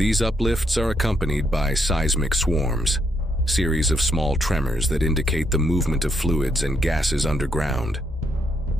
These uplifts are accompanied by seismic swarms, series of small tremors that indicate the movement of fluids and gases underground.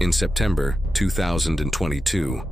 In September 2022,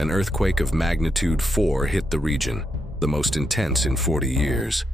an earthquake of magnitude 4 hit the region, the most intense in 40 years.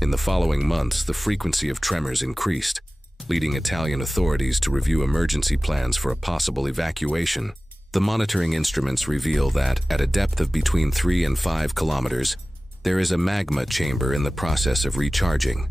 In the following months, the frequency of tremors increased, leading Italian authorities to review emergency plans for a possible evacuation. The monitoring instruments reveal that, at a depth of between 3 and 5 kilometers, there is a magma chamber in the process of recharging.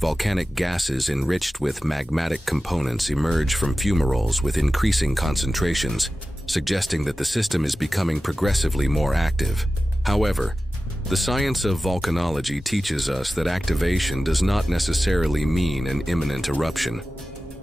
Volcanic gases enriched with magmatic components emerge from fumaroles with increasing concentrations, suggesting that the system is becoming progressively more active. However, the science of volcanology teaches us that activation does not necessarily mean an imminent eruption.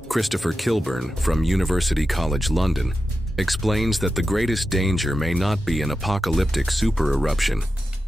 Christopher Kilburn from University College London explains that the greatest danger may not be an apocalyptic supereruption,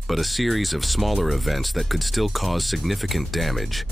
but a series of smaller events that could still cause significant damage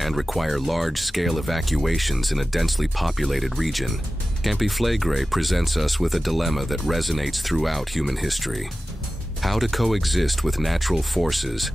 and require large-scale evacuations in a densely populated region. Campi Flegrei presents us with a dilemma that resonates throughout human history how to coexist with natural forces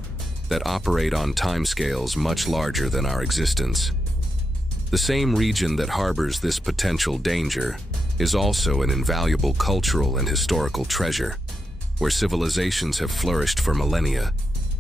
that operate on timescales much larger than our existence. The same region that harbors this potential danger is also an invaluable cultural and historical treasure, where civilizations have flourished for millennia,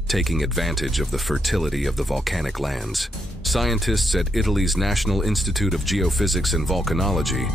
taking advantage of the fertility of the volcanic lands. Scientists at Italy's National Institute of Geophysics and Volcanology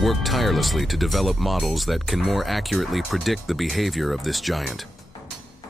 work tirelessly to develop models that can more accurately predict the behavior of this giant.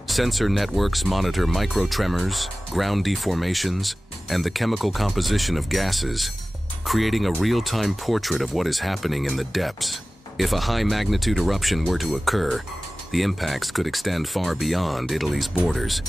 Sensor networks monitor microtremors, ground deformations, and the chemical composition of gases, creating a real-time portrait of what is happening in the depths. If a high-magnitude eruption were to occur, the impacts could extend far beyond Italy's borders.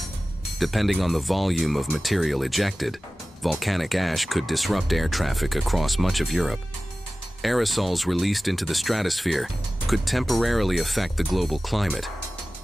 Depending on the volume of material ejected, volcanic ash could disrupt air traffic across much of Europe, aerosols released into the stratosphere could temporarily affect the global climate,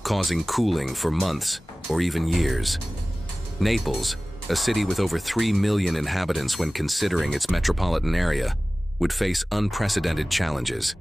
causing cooling for months or even years. Naples, a city with over 3 million inhabitants when considering its metropolitan area, would face unprecedented challenges.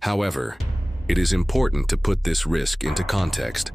However, it is important to put this risk into context.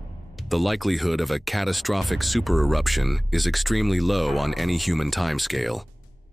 The likelihood of a catastrophic supereruption is extremely low on any human timescale.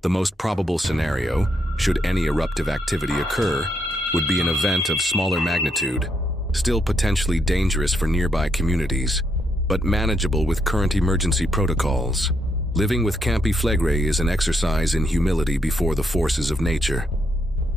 The most probable scenario, should any eruptive activity occur, would be an event of smaller magnitude, still potentially dangerous for nearby communities, but manageable with current emergency protocols. Living with Campi Flegrei is an exercise in humility before the forces of nature.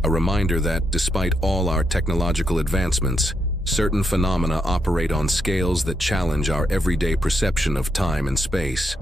A reminder that, despite all our technological advancements, certain phenomena operate on scales that challenge our everyday perception of time and space.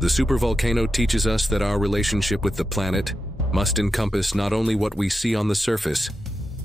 The supervolcano teaches us that our relationship with the planet must encompass not only what we see on the surface,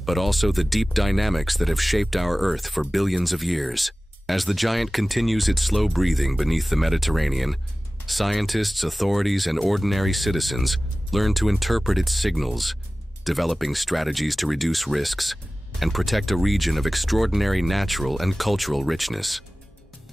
but also the deep dynamics that have shaped our Earth for billions of years. As the giant continues its slow breathing beneath the Mediterranean, scientists, authorities, and ordinary citizens learn to interpret its signals, developing strategies to reduce risks and protect a region of extraordinary natural and cultural richness.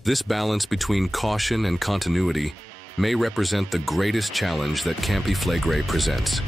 This balance between caution and continuity may represent the greatest challenge that Campi Flegrei presents,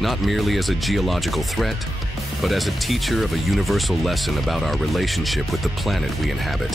not merely as a geological threat, but as a teacher of a universal lesson about our relationship with the planet we inhabit.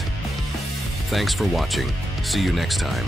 Thanks for watching. See you next time.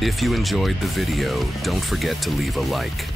If you enjoyed the video, don't forget to leave a like.